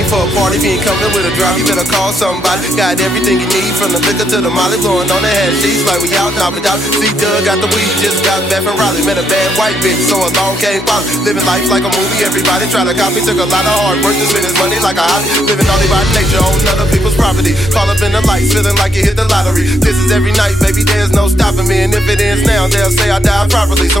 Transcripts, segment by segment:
came for a party, if you ain't coming with a drop, you better call somebody. Got everything you need from the liquor to the molly, Going on the head sheets like we out, top it out. See, Doug got the weed, just got back from Raleigh. Met a bad white bitch, so along came Polly. Living life like a movie, everybody try to copy. Took a lot of hard work to spend his money like a hobby. Living only by nature on other people's property. Call up in the lights, feeling like you hit the lottery. This is every night, baby, there's no stopping me. And if it ends now, they'll say I died properly. So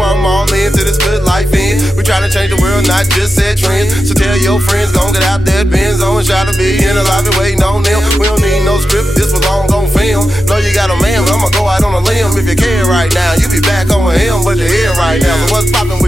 I'm all into this good life in. We try to change the world, not just set trends. So tell your friends, gon' get out there, Benz on, try to be in the lobby waiting on them. We don't need no script, this was long gon' film. Know you got a man, but I'ma go out on a limb. If you care right now, you be back on him, but you're here right now. So what's poppin'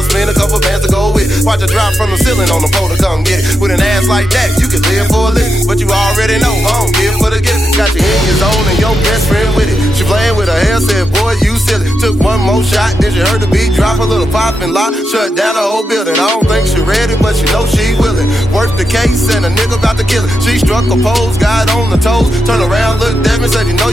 to spend a couple bands to go with. Watch it drop from the ceiling on the pole to come get it. With an ass like that, you can live for a living. But you already know, I don't give for the gift. Got your in your zone and your best friend with it. She playing with her hair, said, boy, you silly. Took one more shot, then she heard the beat drop, a little pop and lock. Shut down the whole building. I don't think she ready, but she know she willing. Worth the case and a nigga about to kill it. She struck a pose, got on the toes. Turn around, looked at me, said, you know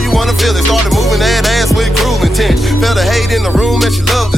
you wanna feel it. Started moving that ass with cruel intent. Felt the hate in the room and she loved life's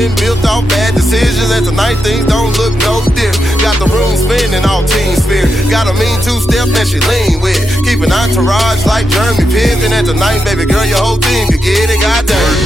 been built off bad decisions. And tonight things don't look no different. Got the room spinning all team spirit. Got a mean two step that she lean with. Keep an entourage like Jeremy Piven. And tonight, baby girl, your whole team could get it. Goddamn.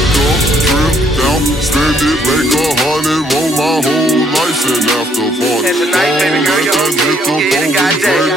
Drip down, spend it, make a hundred, roll my whole life and after party. And tonight, baby girl, your whole team gon' get it. Goddamn.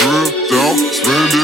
Drip down, spend it,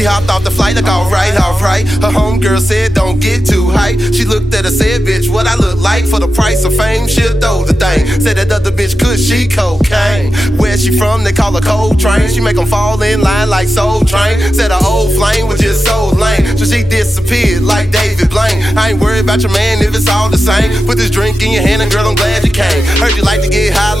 She hopped off the flight like alright, alright. Her homegirl said, don't get too hype. She looked at her, said, bitch, what I look like for the price of fame? She'll throw the thing. Said that other bitch could she cocaine. Where she from? They call her cold train. She make 'em fall in line like Soul Train. Said her old flame was just so lame. So she disappeared like David Blaine. I ain't worried about your man if it's all the same. Put this drink in your hand and girl, I'm glad you came. Heard you like to get high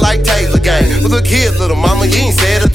like Taylor Gang. But look here, little mama, you ain't said a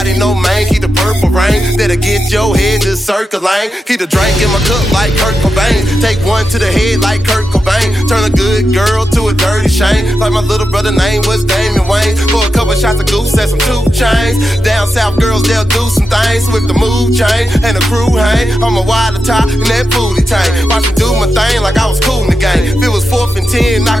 Everybody know, man, keep the purple rain. That'll get your head to circling. Keep the drink in my cup like Kurt Cobain. Take one to the head like Kurt Cobain. Turn a good girl to a dirty shame. Like my little brother name was Damon Wayne. For a couple shots of goose and some two chains. Down south girls, they'll do some things with the move chain and the crew hang. I'm a wild top in that booty tank. Watch me do my thing like I was cool in the game. If it was fourth and ten, I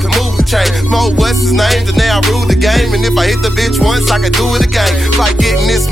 could move the chain. Mo, what's his name? Then now I rule the game. And if I hit the bitch once, I can do it again. Like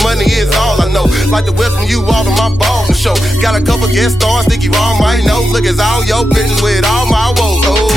money is all I know. Like to from you all to my ball show. Got a couple guest stars, think you all might know. Look, it's all your bitches with all my woes. Oh.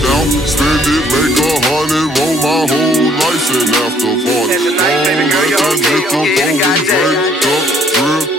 Down, spend it, make a hundred more my whole life and after party. That's a nice baby girl, you're okay, okay, I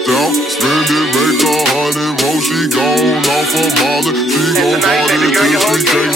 down, spend it, make a hundred more. She gone off a of molly, she gon' party till she can't